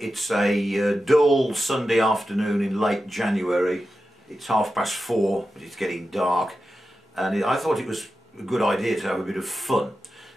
It's a uh, dull Sunday afternoon in late January. It's half past four, but it's getting dark. And I thought it was a good idea to have a bit of fun.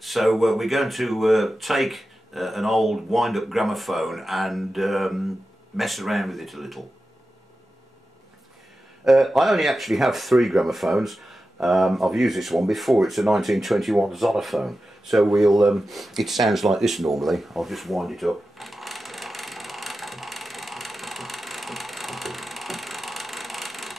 So uh, we're going to uh, take uh, an old wind-up gramophone and um, mess around with it a little. Uh, I only actually have three gramophones. Um, I've used this one before. It's a 1921 Zonophone. So we'll. Um, it sounds like this normally. I'll just wind it up.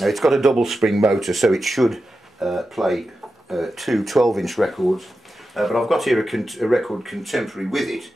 Now it's got a double spring motor, so it should uh, play uh, two 12 inch records. Uh, but I've got here a, a record contemporary with it,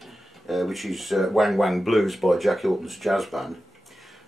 uh, which is uh, Wang Wang Blues by Jack Hylton's Jazz Band.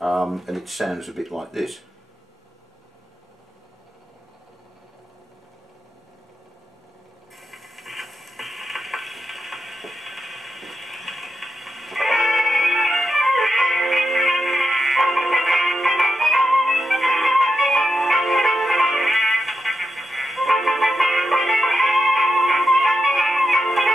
Um, and it sounds a bit like this.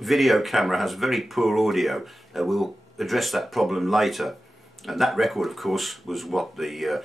Video camera has very poor audio. Uh, we'll address that problem later. And that record, of course, was what the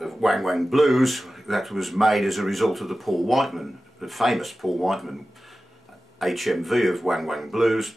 uh, Wang Wang Blues, that was made as a result of the Paul Whiteman, the famous Paul Whiteman HMV of Wang Wang Blues.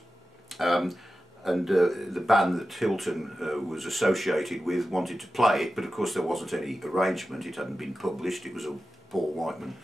Um, and uh, the band that Hylton uh, was associated with wanted to play it, but of course there wasn't any arrangement, it hadn't been published, it was a Paul Whiteman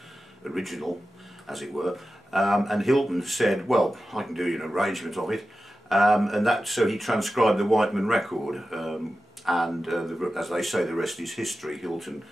original, as it were. Um, and Hylton said, well, I can do you an arrangement of it. Um, and that, so he transcribed the Whiteman record, um, and uh, the, as they say, the rest is history. Hylton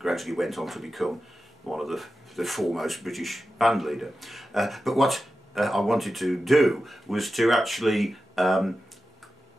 gradually went on to become one of the, the foremost British band leader. Uh, but what uh, I wanted to do was to actually um,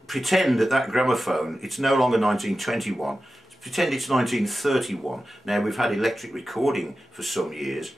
pretend that that gramophone, it's no longer 1921, pretend it's 1931. Now we've had electric recording for some years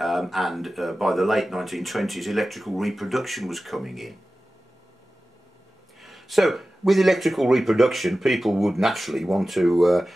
um, and uh, by the late 1920s electrical reproduction was coming in. So with electrical reproduction people would naturally want to uh,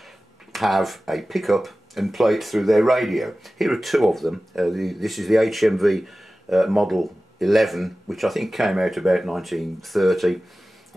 have a pickup and play it through their radio. Here are two of them. Uh, the, this is the HMV uh, model 11 which I think came out about 1930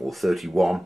or 31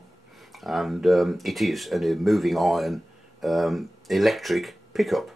and um, it is a moving iron um, electric pickup.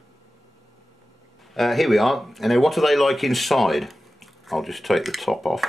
Uh, here we are, and now what are they like inside? I'll just take the top off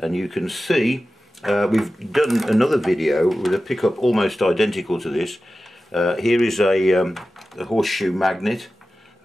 and you can see uh, we've done another video with a pickup almost identical to this. Uh, here is a, um, a, horseshoe magnet,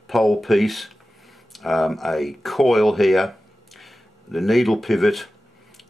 pole piece, um, a coil here, the needle pivot,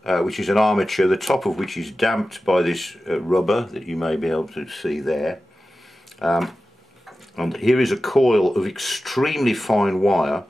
uh, which is an armature, the top of which is damped by this uh, rubber that you may be able to see there. Um, and here is a coil of extremely fine wire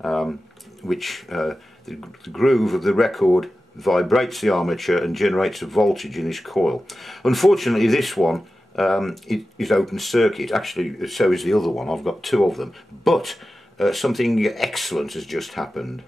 um, which uh, the, the groove of the record vibrates the armature and generates a voltage in this coil. Unfortunately this one um, is open circuit, actually so is the other one, I've got two of them, but uh, something excellent has just happened.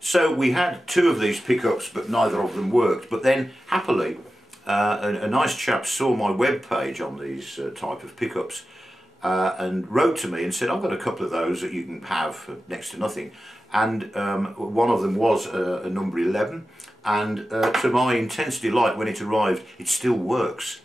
So we had two of these pickups but neither of them worked, but then happily uh, a, a, nice chap saw my web page on these uh, type of pickups uh, and wrote to me and said I've got a couple of those that you can have for next to nothing. And um, one of them was a, a number 11 and uh, to my intense delight when it arrived it still works.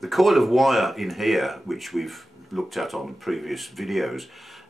The coil of wire in here which we've looked at on previous videos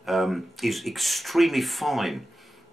um, is extremely fine.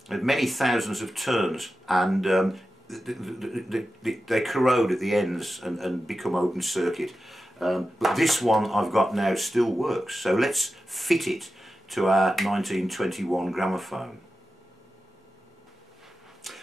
Many thousands of turns and um, they corrode at the ends and, and become open circuit. Um, but this one I've got now still works. So let's fit it to our 1921 gramophone.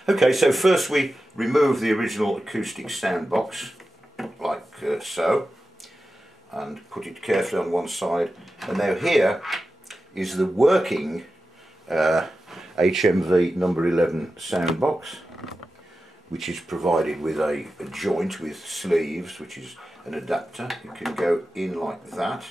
Okay, so first we remove the original acoustic sound box, like uh, so, and put it carefully on one side. And now here is the working uh, HMV number 11 sound box which is provided with a, a joint with sleeves which is an adapter. It can go in like that.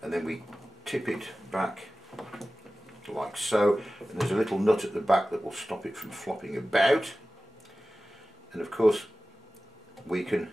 And then we tip it back like so. And there's a little nut at the back that will stop it from flopping about. And of course we can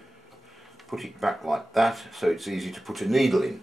put it back like that so it's easy to put a needle in.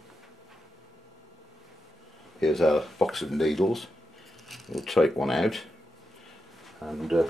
Here's our box of needles. We'll take one out. And uh,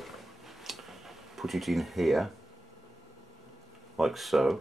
put it in here like so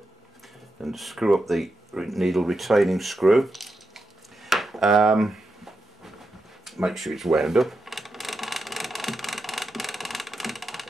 and screw up the needle retaining screw. Um, make sure it's wound up.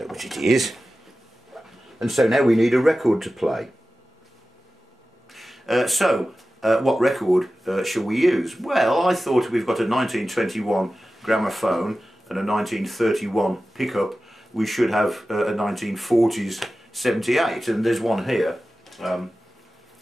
Which it is. And so now we need a record to play. Uh, so uh, what record uh, shall we use? Well I thought we've got a 1921 gramophone and a 1931 pickup we should have a 1940s 78 and there's one here um,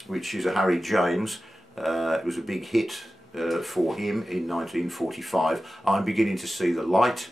which is a Harry James. Uh, it was a big hit uh, for him in 1945 I'm beginning to see the light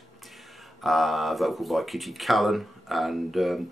uh, vocal by Kitty Kallen and um,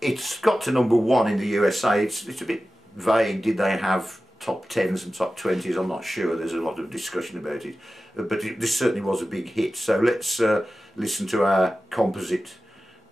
it's got to number one in the USA it's, it's a bit vague. Did they have top 10s and top 20s I'm not sure. There's a lot of discussion about it. But it, this certainly was a big hit. So let's uh, listen to our composite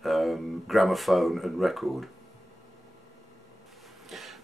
um, gramophone and record.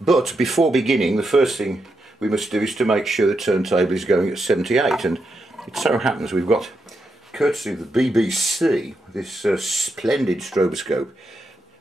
But before beginning the first thing we must do is to make sure the turntable is going at 78 and it so happens we've got courtesy of the BBC this uh, splendid stroboscope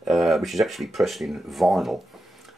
uh, which is actually pressed in vinyl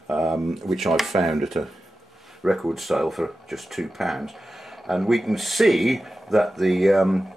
um, which I found at a record sale for just two pounds. And we can see that the um,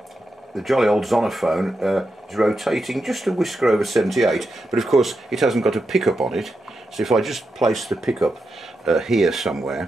the jolly old Zonophone uh, is rotating just a whisker over 78 but of course it hasn't got a pickup on it. So if I just place the pickup uh, here somewhere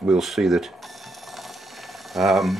we'll see that um,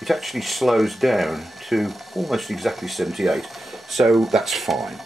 it actually slows down to almost exactly 78 so that's fine.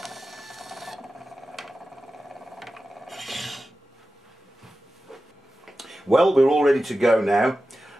Well, we're all ready to go now.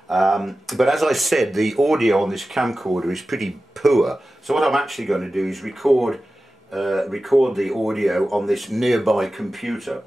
Um, but as I said, the audio on this camcorder is pretty poor. So what I'm actually going to do is record, uh, record the audio on this nearby computer.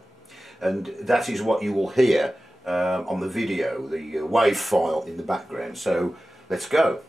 And that is what you will hear uh, on the video, the uh, WAV file in the background. So let's go.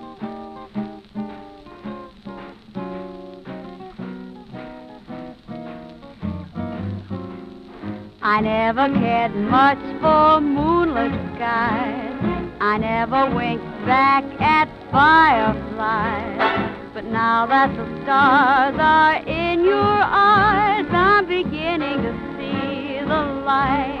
Never cared much for moonlit skies. I never winked back at fireflies. But now that the stars are in your eyes, I'm beginning to see the light.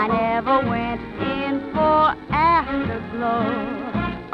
I never went in for afterglow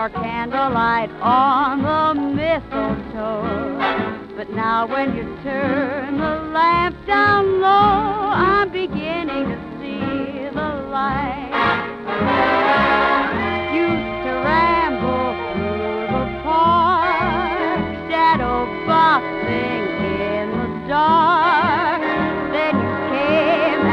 or candlelight on the mistletoe. But now when you turn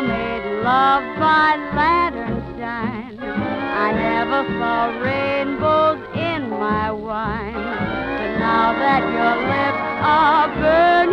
never made love by lantern shine. I never saw rainbows in my wine. But now that your lips are burning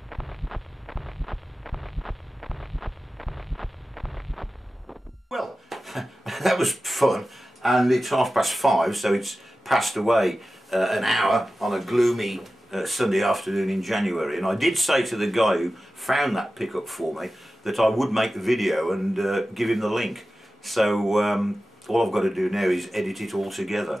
fun, and it's half past five, so it's passed away uh, an hour on a gloomy uh, Sunday afternoon in January. And I did say to the guy who found that pickup for me that I would make the video and uh, give him the link. So um, all I've got to do now is edit it all together.